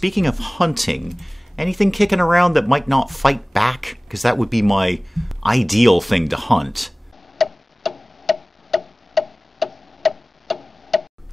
Speaking of hunting, anything kicking around that might not fight back? Because that would be my ideal thing to hunt.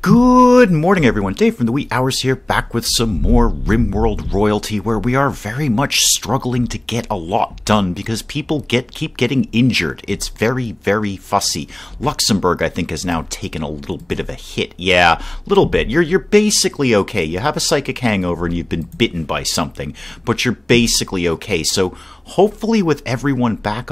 Good morning, everyone. Dave from the Wee Hours here, back with some more RimWorld royalty, where we are very much struggling to get a lot done because people get keep getting injured. It's very, very fussy. Luxembourg, I think, has now taken a little bit of a hit. Yeah, little bit. You're you're basically okay. You have a psychic hangover and you've been bitten by something, but you're basically okay. So hopefully with everyone back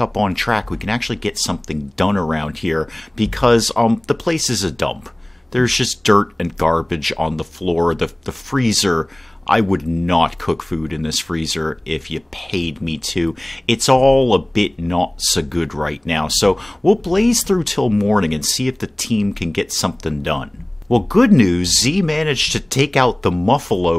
up on track, we can actually get something done around here because um the place is a dump. There's just dirt and garbage on the floor. The, the freezer, I would not cook food in this freezer if you paid me to. It's all a bit not so good right now. So we'll blaze through till morning and see if the team can get something done. Well, good news, Z managed to take out the Muffalo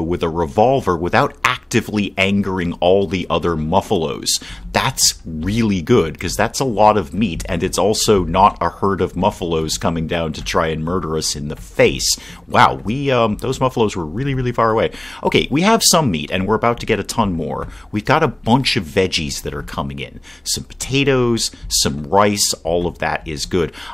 with a revolver without actively angering all the other Muffalos. That's really good, because that's a lot of meat, and it's also not a herd of Muffalos coming down to try and murder us in the face. Wow, we, um, those Muffalos were really, really far away. Okay, we have some meat, and we're about to get a ton more. We've got a bunch of veggies that are coming in. Some potatoes, some rice, all of that is good.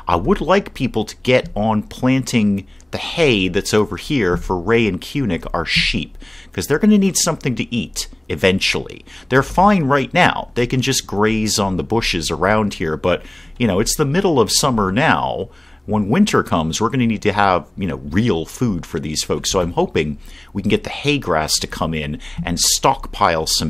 I would like people to get on planting the hay that's over here for Ray and Kunik are sheep, because they're going to need something to eat eventually. They're fine right now. They can just graze on the bushes around here, but, you know, it's the middle of summer now. When winter comes, we're going to need to have, you know, real food for these folks. So I'm hoping we can get the hay grass to come in and stockpile some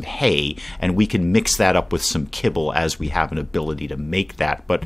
hay, and we can mix that up with some kibble as we have an ability to make that. But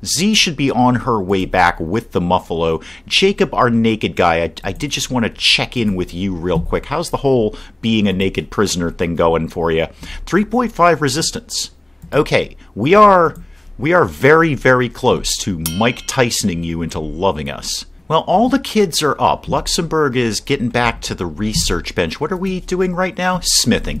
Z should be on her way back with the Muffalo. Jacob, our naked guy, I, I, did just want to check in with you real quick. How's the whole being a naked prisoner thing going for you? 3.5 resistance. Okay, we are we are very, very close to Mike Tysoning you into loving us. Well, all the kids are up. Luxembourg is getting back to the research bench. What are we doing right now? Smithing.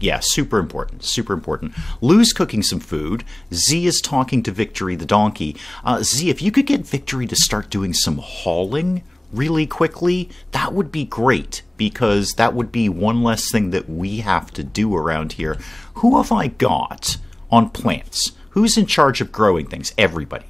Yeah, super important. Super important. Lou's cooking some food. Z is talking to Victory the donkey. Uh, Z, if you could get Victory to start doing some hauling really quickly, that would be great because that would be one less thing that we have to do around here. Who have I got on plants? Who's in charge of growing things? Everybody.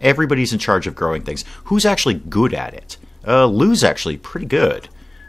Everybody's in charge of growing things. Who's actually good at it? Uh, Lou's actually pretty good.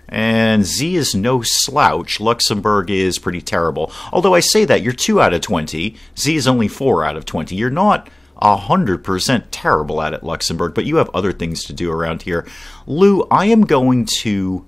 And Z is no slouch. Luxembourg is pretty terrible. Although I say that, you're 2 out of 20. Z is only 4 out of 20. You're not 100% terrible at it, Luxembourg, but you have other things to do around here. Lou, I am going to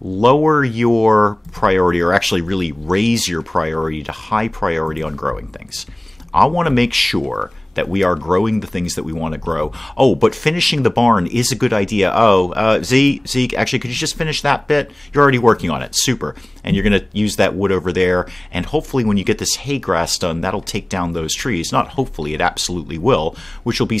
lower your priority, or actually really raise your priority to high priority on growing things. I want to make sure that we are growing the things that we want to grow. Oh, but finishing the barn is a good idea. Oh, uh, Z, Zeke, actually, could you just finish that bit? You're already working on it. Super. And you're going to use that wood over there. And hopefully, when you get this hay grass done, that'll take down those trees. Not hopefully, it absolutely will, which will be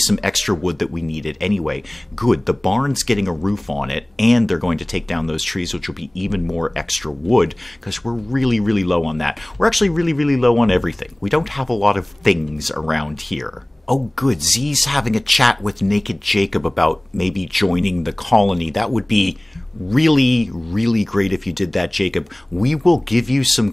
some extra wood that we needed anyway. Good. The barn's getting a roof on it, and they're going to take down those trees, which will be even more extra wood because we're really, really low on that. We're actually really, really low on everything. We don't have a lot of things around here. Oh, good. Z's having a chat with Naked Jacob about maybe joining the colony. That would be really, really great if you did that, Jacob. We will give you some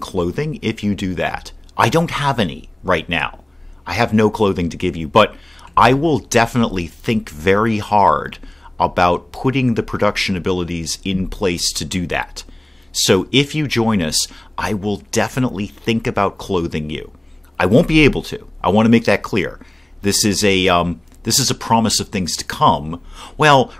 clothing if you do that. I don't have any right now. I have no clothing to give you, but I will definitely think very hard about putting the production abilities in place to do that. So if you join us, I will definitely think about clothing you. I won't be able to. I want to make that clear. This is a um, this is a promise of things to come. Well,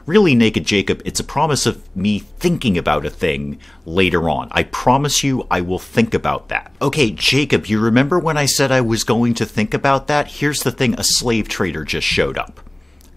really, Naked Jacob, it's a promise of me thinking about a thing later on. I promise you I will think about that. Okay, Jacob, you remember when I said I was going to think about that? Here's the thing a slave trader just showed up.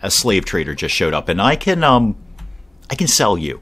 A slave trader just showed up, and I can, um, I can sell you.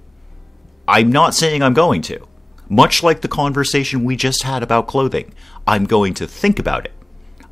I'm not saying I'm going to. Much like the conversation we just had about clothing, I'm going to think about it.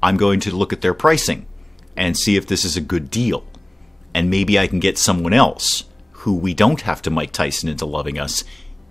I'm going to look at their pricing and see if this is a good deal. And maybe I can get someone else who we don't have to Mike Tyson into loving us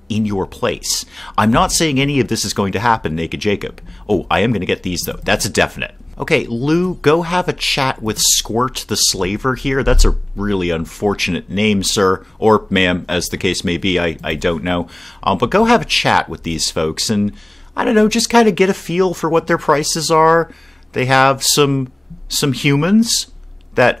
in your place. I'm not saying any of this is going to happen, Naked Jacob. Oh, I am going to get these though. That's a definite. Okay, Lou, go have a chat with Squirt the Slaver here. That's a really unfortunate name, sir, or ma'am, as the case may be. I, I don't know. Um, but go have a chat with these folks and, I don't know, just kind of get a feel for what their prices are. They have some some humans that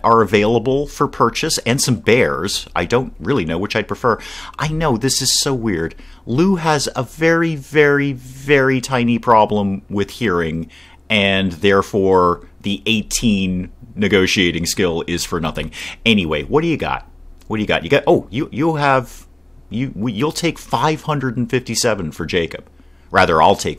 are available for purchase and some bears. I don't really know which I'd prefer. I know this is so weird. Lou has a very, very, very tiny problem with hearing, and therefore the 18 negotiating skill is for nothing. Anyway, what do you got? What do you got? You got oh, you you have you you'll take 557 for Jacob. Rather, I'll take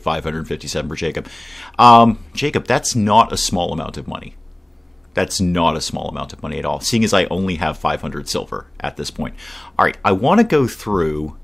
557 for Jacob. Um, Jacob, that's not a small amount of money. That's not a small amount of money at all, seeing as I only have 500 silver at this point. All right, I want to go through.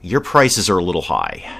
Your prices are a little high.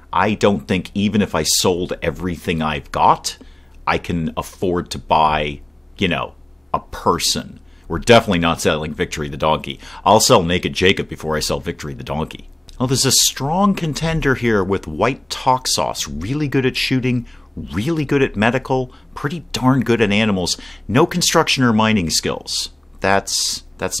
I don't think even if I sold everything I've got, I can afford to buy, you know, a person. We're definitely not selling Victory the Donkey. I'll sell Naked Jacob before I sell Victory the Donkey. Well, there's a strong contender here with White Talk Sauce. really good at shooting, really good at medical, pretty darn good at animals. No construction or mining skills. That's that's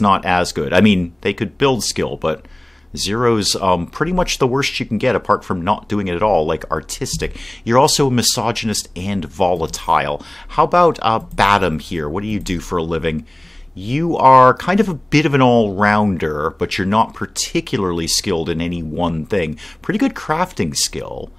not as good. I mean, they could build skill, but Zero's um, pretty much the worst you can get apart from not doing it at all, like artistic. You're also a misogynist and volatile. How about uh, Badam here? What do you do for a living? You are kind of a bit of an all rounder, but you're not particularly skilled in any one thing. Pretty good crafting skill,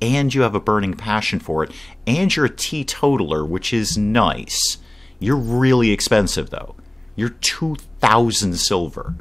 and you have a burning passion for it, and you're a teetotaler, which is nice. You're really expensive, though. You're 2,000 silver.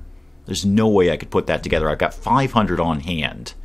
There's no way I could put that together. I've got 500 on hand.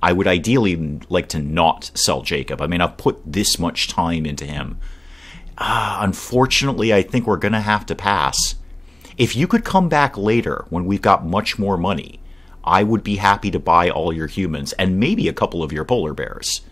I would ideally like to not sell Jacob. I mean, I've put this much time into him. Uh, unfortunately, I think we're going to have to pass. If you could come back later when we've got much more money, I would be happy to buy all your humans and maybe a couple of your polar bears.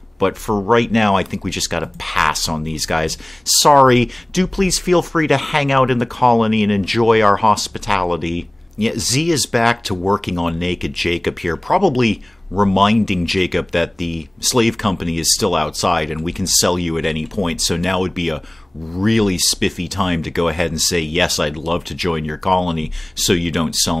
But for right now, I think we just got to pass on these guys. Sorry. Do please feel free to hang out in the colony and enjoy our hospitality. Yeah, Z is back to working on Naked Jacob here, probably reminding Jacob that the slave company is still outside and we can sell you at any point. So now would be a really spiffy time to go ahead and say, Yes, I'd love to join your colony so you don't sell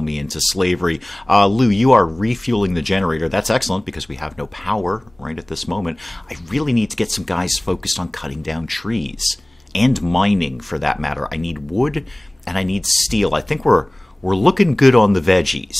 me into slavery. Uh, Lou, you are refueling the generator. That's excellent because we have no power right at this moment. I really need to get some guys focused on cutting down trees and mining for that matter. I need wood and I need steel. I think we're we're looking good on the veggies.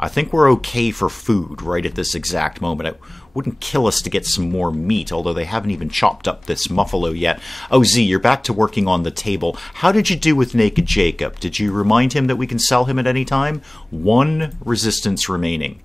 I think we're okay for food right at this exact moment. It wouldn't kill us to get some more meat, although they haven't even chopped up this muffalo yet. Oh, Z, you're back to working on the table. How did you do with Naked Jacob? Did you remind him that we can sell him at any time? One resistance remaining.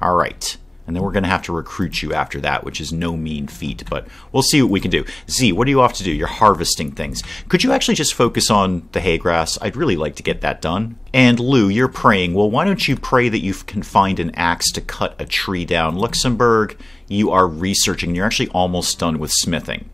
All right and then we're going to have to recruit you after that, which is no mean feat, but we'll see what we can do. Z, what are you off to do? You're harvesting things. Could you actually just focus on the hay grass? I'd really like to get that done. And Lou, you're praying. Well, why don't you pray that you can find an axe to cut a tree down? Luxembourg, you are researching. You're actually almost done with smithing.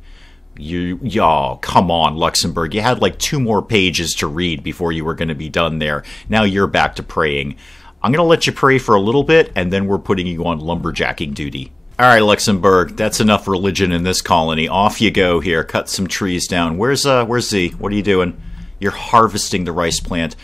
You, y'all, come on, Luxembourg. You had like two more pages to read before you were going to be done there. Now you're back to praying. I'm going to let you pray for a little bit, and then we're putting you on lumberjacking duty. All right, Luxembourg, that's enough religion in this colony. Off you go here. Cut some trees down. Where's uh where's Z? What are you doing? You're harvesting the rice plant.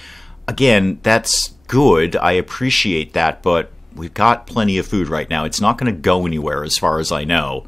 Again, that's good. I appreciate that, but we've got plenty of food right now. It's not going to go anywhere as far as I know.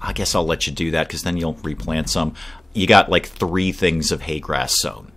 I guess I'll let you do that because then you'll replant some. You got like three things of hay grass sown.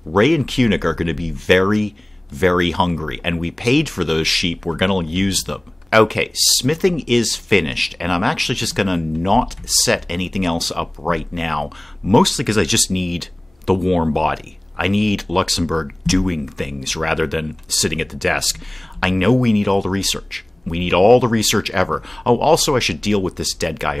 Ray and Kunick are going to be very very hungry, and we paid for those sheep. We're going to use them. Okay, smithing is finished, and I'm actually just going to not set anything else up right now, mostly because I just need the warm body. I need Luxembourg doing things rather than sitting at the desk. I know we need all the research. We need all the research ever. Oh, also, I should deal with this dead guy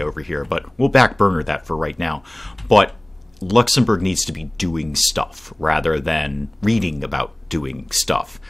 over here, but we'll back burner that for right now. But Luxembourg needs to be doing stuff rather than reading about doing stuff.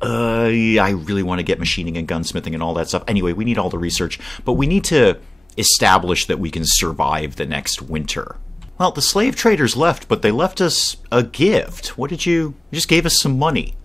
Uh, I really want to get machining and gunsmithing and all that stuff. Anyway, we need all the research, but we need to establish that we can survive the next winter. Well, the slave traders left, but they left us a gift. What did you? You just gave us some money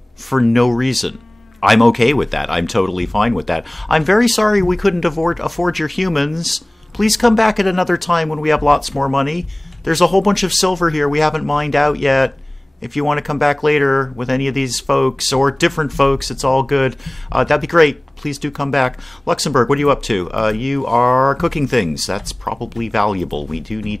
for no reason. I'm okay with that. I'm totally fine with that. I'm very sorry we couldn't afford, afford your humans. Please come back at another time when we have lots more money. There's a whole bunch of silver here we haven't mined out yet. If you want to come back later with any of these folks or different folks, it's all good. Uh, that'd be great. Please do come back. Luxembourg, what are you up to? Uh, you are cooking things. That's probably valuable. We do need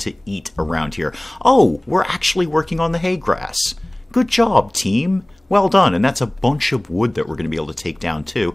to eat around here. Oh, we're actually working on the hay grass. Good job, team. Well done. And that's a bunch of wood that we're going to be able to take down too.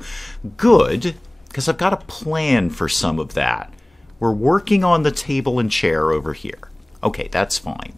Good, because I've got a plan for some of that. We're working on the table and chair over here. Okay, that's fine.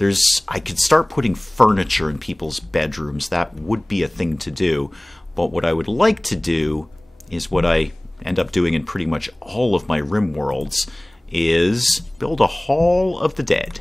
There's I could start putting furniture in people's bedrooms. That would be a thing to do. But what I would like to do is what I end up doing in pretty much all of my rim worlds is build a Hall of the Dead.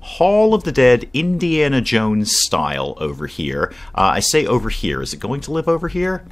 Hall of the Dead, Indiana Jones style over here. Uh, I say over here. Is it going to live over here?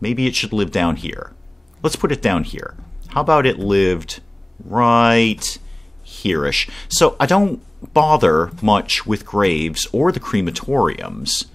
Maybe it should live down here. Let's put it down here. How about it lived right here-ish? So I don't bother much with graves or the crematoriums.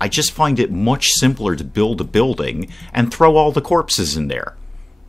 I just find it much simpler to build a building and throw all the corpses in there.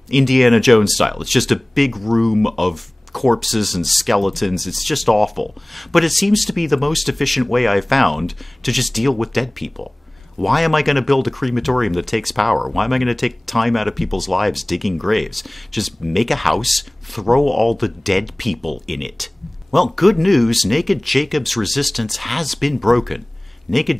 Indiana Jones style. It's just a big room of corpses and skeletons. It's just awful. But it seems to be the most efficient way I've found to just deal with dead people. Why am I going to build a crematorium that takes power? Why am I going to take time out of people's lives digging graves? Just make a house, throw all the dead people in it. Well, good news Naked Jacob's resistance has been broken. Naked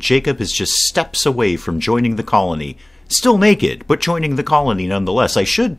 Jacob is just steps away from joining the colony. Still naked, but joining the colony nonetheless. I should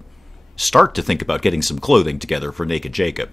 start to think about getting some clothing together for Naked Jacob.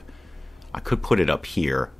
I could put it up here.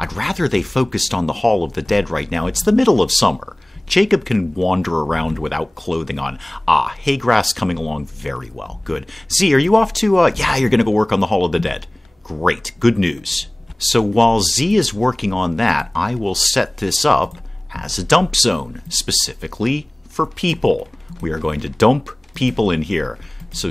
I'd rather they focused on the Hall of the Dead right now. It's the middle of summer. Jacob can wander around without clothing on. Ah, Haygrass coming along very well. Good. Z, are you off to, uh, yeah, you're gonna go work on the Hall of the Dead. Great. Good news. So while Z is working on that, I will set this up as a dump zone, specifically for people. We are going to dump people in here. So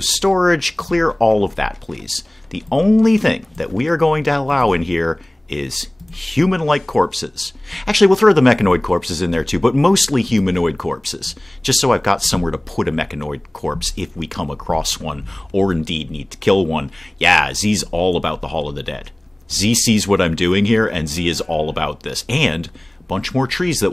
storage, clear all of that, please. The only thing that we are going to allow in here is human-like corpses. Actually, we'll throw the mechanoid corpses in there too, but mostly humanoid corpses, just so I've got somewhere to put a mechanoid corpse if we come across one, or indeed need to kill one. Yeah, Z's all about the Hall of the Dead. Z sees what I'm doing here, and Z is all about this. And a bunch more trees that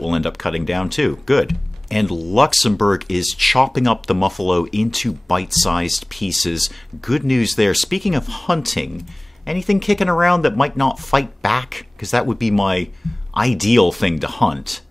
we'll end up cutting down too. Good. And Luxembourg is chopping up the Muffalo into bite sized pieces. Good news there. Speaking of hunting, anything kicking around that might not fight back? Because that would be my ideal thing to hunt.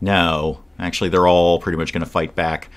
No, actually, they're all pretty much going to fight back.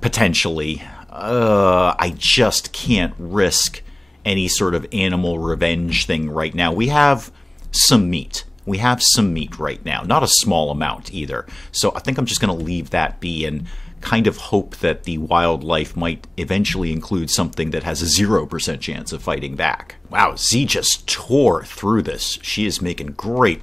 Potentially. Uh, I just can't risk any sort of animal revenge thing right now. We have some meat. We have some meat right now, not a small amount either. So I think I'm just going to leave that be and kind of hope that the wildlife might eventually include something that has a 0% chance of fighting back. Wow, Z just tore through this. She is making great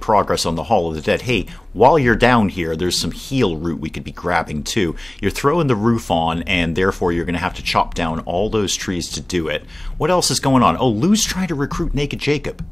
progress on the Hall of the Dead. Hey, while you're down here, there's some heal root we could be grabbing too. You're throwing the roof on, and therefore you're going to have to chop down all those trees to do it. What else is going on? Oh, Lou's trying to recruit Naked Jacob.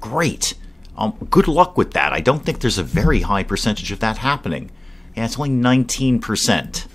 Great. Um, good luck with that. I don't think there's a very high percentage of that happening. Yeah, it's only 19%.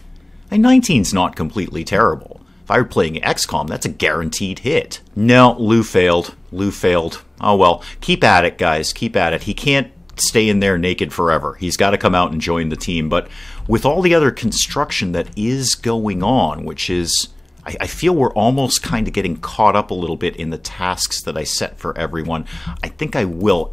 And 19's not completely terrible. If I were playing XCOM, that's a guaranteed hit. No, Lou failed. Lou failed. Oh well, keep at it, guys. Keep at it. He can't stay in there naked forever. He's got to come out and join the team. But with all the other construction that is going on, which is, I, I feel we're almost kind of getting caught up a little bit in the tasks that I set for everyone. I think I will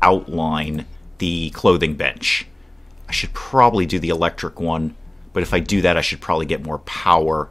outline the clothing bench. I should probably do the electric one but if I do that, I should probably get more power.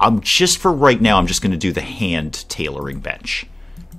I'm just for right now, I'm just going to do the hand tailoring bench.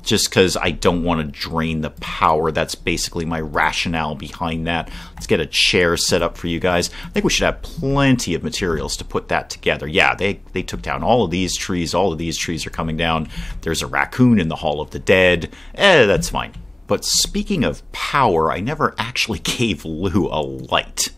Just because I don't want to drain the power. That's basically my rationale behind that. Let's get a chair set up for you guys. I think we should have plenty of materials to put that together. Yeah, they, they took down all of these trees. All of these trees are coming down. There's a raccoon in the Hall of the Dead. Eh, that's fine. But speaking of power, I never actually gave Lou a light.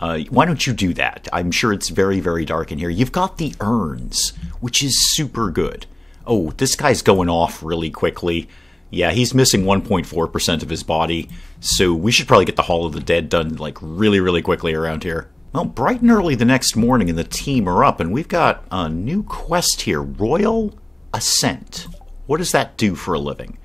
Uh, why don't you do that? I'm sure it's very, very dark in here. You've got the urns, which is super good. Oh, this guy's going off really quickly. Yeah, he's missing 1.4% of his body, so we should probably get the Hall of the Dead done like really, really quickly around here. Well, bright and early the next morning, and the team are up, and we've got a new quest here Royal Ascent. What does that do for a living?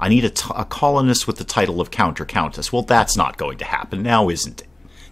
I need a, colonist with the title of Count or Countess. Well, that's not going to happen now, isn't it?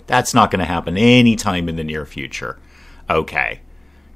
That's not going to happen anytime in the near future. Okay.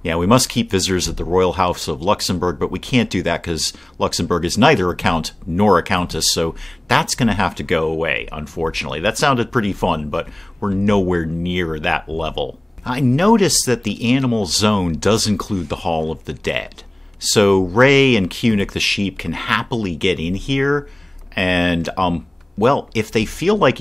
Yeah, we must keep visitors at the Royal House of Luxembourg, but we can't do that because Luxembourg is neither a count nor a countess, so that's going to have to go away, unfortunately. That sounded pretty fun, but we're nowhere near that level. I noticed that the animal zone does include the Hall of the Dead. So Ray and Cunic the sheep can happily get in here, and, um, well, if they feel like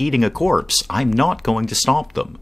eating a corpse, I'm not going to stop them.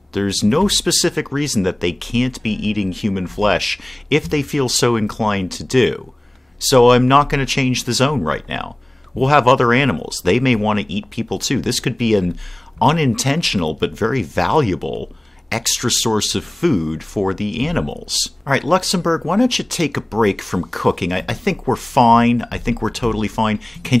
There's no specific reason that they can't be eating human flesh if they feel so inclined to do. So I'm not going to change the zone right now. We'll have other animals. They may want to eat people too. This could be an unintentional but very valuable extra source of food for the animals. All right, Luxembourg, why don't you take a break from cooking? I, I, think we're fine. I think we're totally fine. Can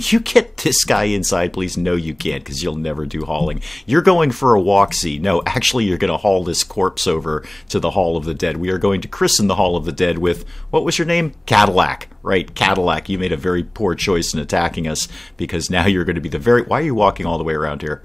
you get this guy inside, please? No, you can't, because you'll never do hauling. You're going for a walksy. No, actually, you're going to haul this corpse over to the Hall of the Dead. We are going to christen the Hall of the Dead with, what was your name? Cadillac. Right, Cadillac. You made a very poor choice in attacking us, because now you're going to be the very. Why are you walking all the way around here?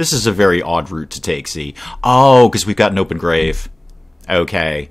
This is a very odd route to take, see? Oh, because we've got an open grave. Okay.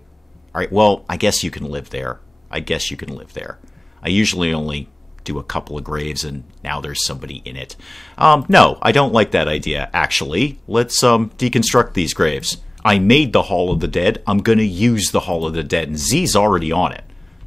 All right, well, I guess you can live there. I guess you can live there. I usually only do a couple of graves and now there's somebody in it. Um, no, I don't like that idea, actually. Let's um, deconstruct these graves. I made the Hall of the Dead. I'm going to use the Hall of the Dead, and Z's already on it.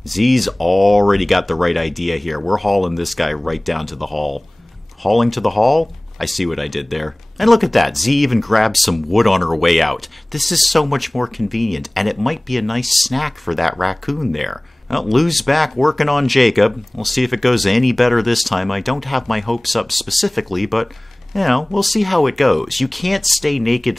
Z's already got the right idea here. We're hauling this guy right down to the hall. Hauling to the hall? I see what I did there. And look at that, Z even grabbed some wood on her way out. This is so much more convenient, and it might be a nice snack for that raccoon there. Well, Lou's back working on Jacob. We'll see if it goes any better this time. I don't have my hopes up specifically, but, you know, we'll see how it goes. You can't stay naked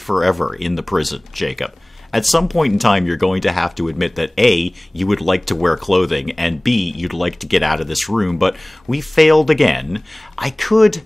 forever in the prison, Jacob. At some point in time, you're going to have to admit that A, you would like to wear clothing, and B, you'd like to get out of this room, but we failed again. I could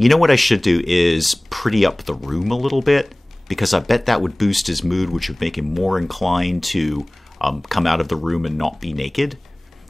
you know what I should do is pretty up the room a little bit because I bet that would boost his mood, which would make him more inclined to um, come out of the room and not be naked.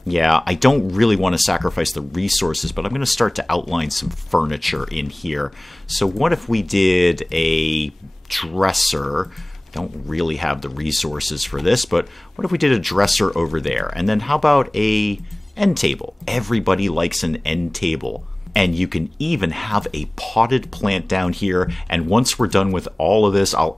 Yeah, I don't really want to sacrifice the resources, but I'm going to start to outline some furniture in here. So what if we did a dresser? I don't really have the resources for this, but what if we did a dresser over there? And then how about a end table? Everybody likes an end table and you can even have a potted plant down here. And once we're done with all of this, I'll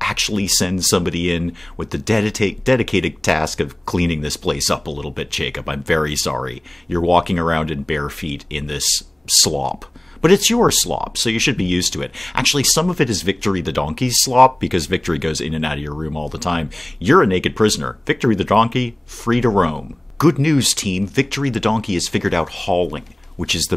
actually send somebody in with the dedicated dedicated task of cleaning this place up a little bit, Jacob. I'm very sorry. You're walking around in bare feet in this slop. But it's your slop, so you should be used to it. Actually, some of it is Victory the Donkey's slop, because Victory goes in and out of your room all the time. You're a naked prisoner. Victory the Donkey, free to roam. Good news, team. Victory the Donkey has figured out hauling which is the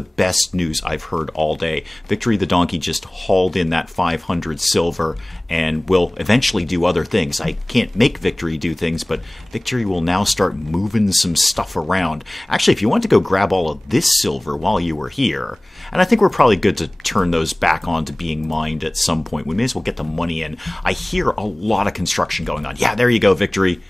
best news I've heard all day. Victory the Donkey just hauled in that 500 silver and will eventually do other things. I can't make Victory do things, but Victory will now start moving some stuff around. Actually, if you want to go grab all of this silver while you were here, and I think we're probably good to turn those back on to being mined at some point. We may as well get the money in. I hear a lot of construction going on. Yeah, there you go, Victory.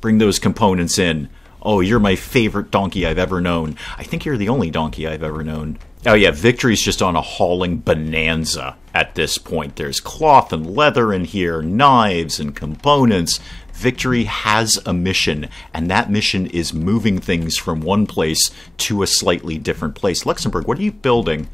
Bring those components in. Oh, you're my favorite donkey I've ever known. I think you're the only donkey I've ever known. Oh, yeah, Victory's just on a hauling bonanza at this point. There's cloth and leather in here, knives and components. Victory has a mission, and that mission is moving things from one place to a slightly different place. Luxembourg, what are you building?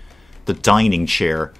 The dining chair.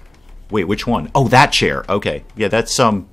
Wait, which one? Oh, that chair. Okay. Yeah, that's um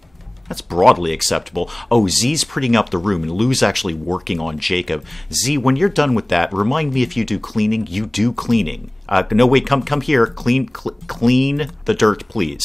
that's broadly acceptable. Oh, Z's prettying up the room, and Lou's actually working on Jacob. Z, when you're done with that, remind me if you do cleaning. You do cleaning. Uh, no, wait, come come here. Clean cl clean the dirt, please.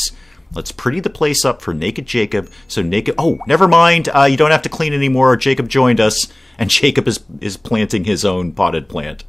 Let's pretty the place up for Naked Jacob. So Naked. Oh, never mind. Uh, you don't have to clean anymore. Jacob joined us, and Jacob is is planting his own potted plant.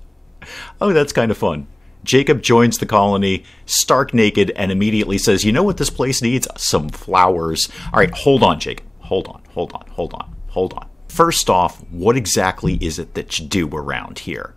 Oh, that's kind of fun. Jacob joins the colony, stark naked, and immediately says, You know what this place needs? Some flowers. All right, hold on, Jacob. Hold on, hold on, hold on, hold on. First off, what exactly is it that you do around here?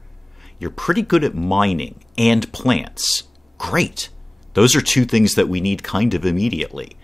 You're pretty good at mining and plants. Great. Those are two things that we need kind of immediately.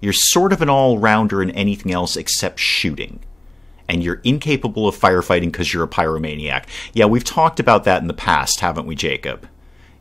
You're sort of an all rounder in anything else except shooting. and you're incapable of firefighting because you're a pyromaniac. Yeah, we've talked about that in the past, haven't we, Jacob?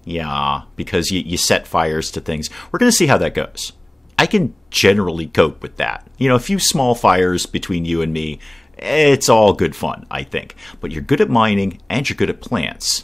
Yeah, because you, you set fires to things. We're going to see how that goes. I can generally cope with that. You know, a few small fires between you and me, it's all good fun, I think. But you're good at mining, and you're good at plants,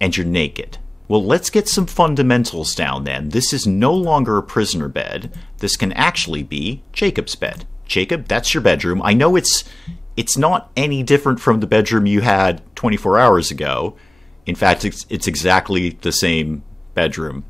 and you're naked. Well, let's get some fundamentals down then. This is no longer a prisoner bed. This can actually be Jacob's bed. Jacob, that's your bedroom. I know it's it's not any different from the bedroom you had 24 hours ago. In fact, it's, it's exactly the same bedroom.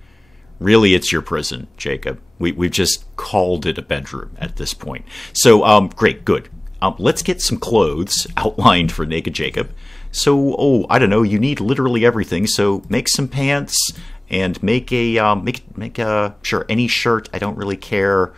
Really, it's your prison, Jacob. We, we've just called it a bedroom at this point. So, um, great, good. Um, let's get some clothes outlined for Naked Jacob. So, oh, I don't know, you need literally everything. So, make some pants and make a um, make make a sure any shirt. I don't really care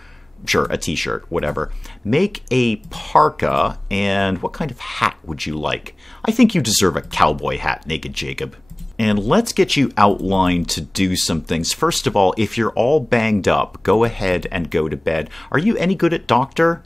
sure, a t shirt, whatever. Make a parka, and what kind of hat would you like? I think you deserve a cowboy hat, Naked Jacob. And let's get you outlined to do some things. First of all, if you're all banged up, go ahead and go to bed. Are you any good at doctor?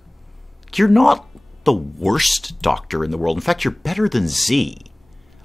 You're not the worst doctor in the world. In fact, you're better than Z.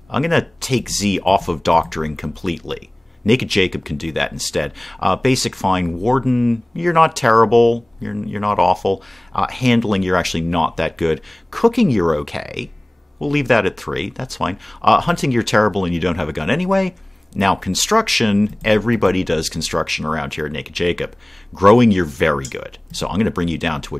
I'm going to take Z off of doctoring completely. Naked Jacob can do that instead. Uh, basic fine. Warden, you're not terrible. You're, you're not awful. Uh, handling, you're actually not that good. Cooking, you're okay. We'll leave that at three. That's fine. Uh, hunting, you're terrible and you don't have a gun anyway. Now, construction, everybody does construction around here at Naked Jacob. Growing, you're very good. So I'm going to bring you down to a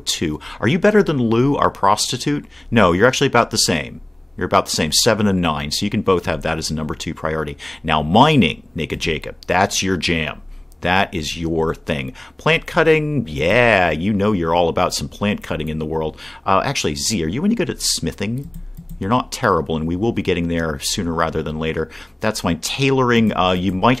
two. Are you better than Lou, our prostitute? No, you're actually about the same. You're about the same, seven and nine. So you can both have that as a number two priority. Now, mining, Naked Jacob, that's your jam. That is your thing. Plant cutting, yeah, you know you're all about some plant cutting in the world. Uh, actually, Z, are you any good at smithing? You're not terrible, and we will be getting there sooner rather than later. That's fine. Tailoring, uh, you might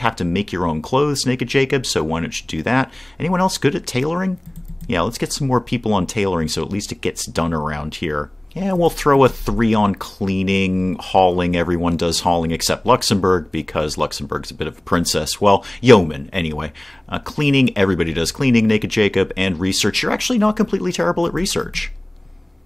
have to make your own clothes, Naked Jacob, so why don't you do that? Anyone else good at tailoring? Yeah, let's get some more people on tailoring so at least it gets done around here. Yeah, we'll throw a three on cleaning, hauling. Everyone does hauling except Luxembourg because Luxembourg's a bit of a princess. Well, yeoman, anyway. Uh, cleaning, everybody does cleaning, Naked Jacob, and research. You're actually not completely terrible at research.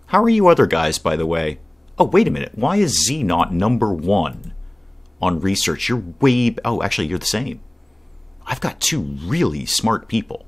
How are you other guys, by the way? Oh, wait a minute. Why is Z not number one on research? You're way. Oh, actually, you're the same. I've got two really smart people.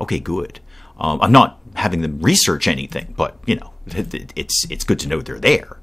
Okay, good. Um, I'm not having them research anything, but you know, it's it's good to know they're there.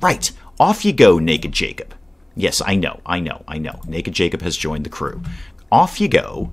Right, off you go, Naked Jacob. Yes, I know, I know, I know. Naked Jacob has joined the crew. Off you go.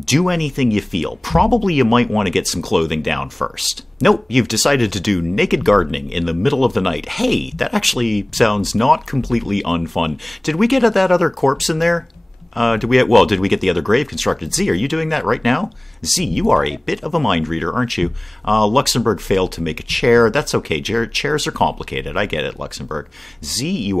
Do anything you feel. Probably you might want to get some clothing down first. Nope, you've decided to do naked gardening in the middle of the night. Hey, that actually sounds not completely unfun. Did we get that other corpse in there? Uh, did we? Well, did we get the other grave constructed? Z, are you doing that right now? Z, you are a bit of a mind reader, aren't you? Uh, Luxembourg failed to make a chair. That's okay. chairs are complicated. I get it, Luxembourg. Z, you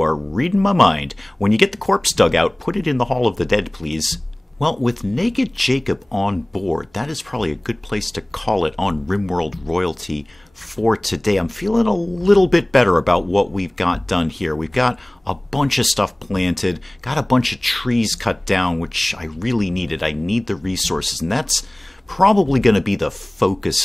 are reading my mind. When you get the corpse dug out, put it in the Hall of the Dead, please. Well, with Naked Jacob on board, that is probably a good place to call it on Rimworld Royalty for today. I'm feeling a little bit better about what we've got done here. We've got a bunch of stuff planted, got a bunch of trees cut down, which I really needed. I need the resources, and that's probably going to be the focus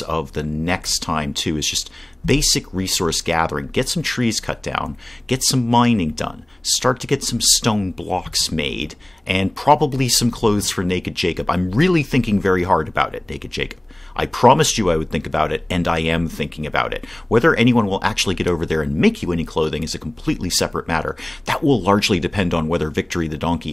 of the next time too is just basic resource gathering get some trees cut down get some mining done start to get some stone blocks made and probably some clothes for naked jacob i'm really thinking very hard about it naked jacob I promised you I would think about it, and I am thinking about it. Whether anyone will actually get over there and make you any clothing is a completely separate matter. That will largely depend on whether Victory the Donkey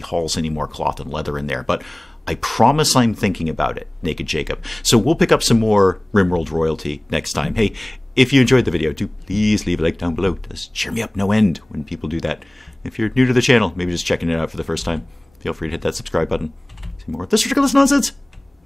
hauls any more cloth and leather in there. But I promise I'm thinking about it, Naked Jacob. So we'll pick up some more Rimworld royalty next time. Hey, if you enjoyed the video, do please leave a like down below. It does cheer me up no end when people do that. If you're new to the channel, maybe just checking it out for the first time, feel free to hit that subscribe button. See more of this ridiculous nonsense.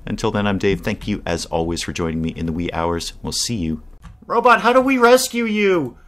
Until then, I'm Dave. Thank you, as always, for joining me in the wee hours. We'll see you. Robot, how do we rescue you?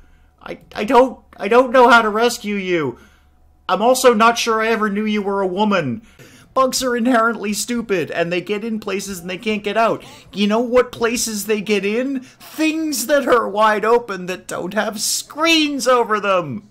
I, I don't I don't know how to rescue you. I'm also not sure I ever knew you were a woman. Bugs are inherently stupid and they get in places and they can't get out. You know what places they get in? Things that are wide open that don't have screens over them.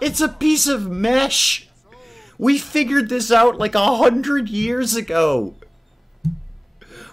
It's a piece of mesh. We figured this out like a hundred years ago.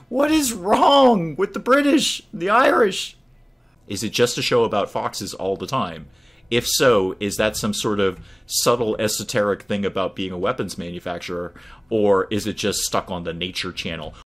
What is wrong with the British, the Irish? Is it just a show about foxes all the time? If so, is that some sort of subtle esoteric thing about being a weapons manufacturer, or is it just stuck on the Nature Channel?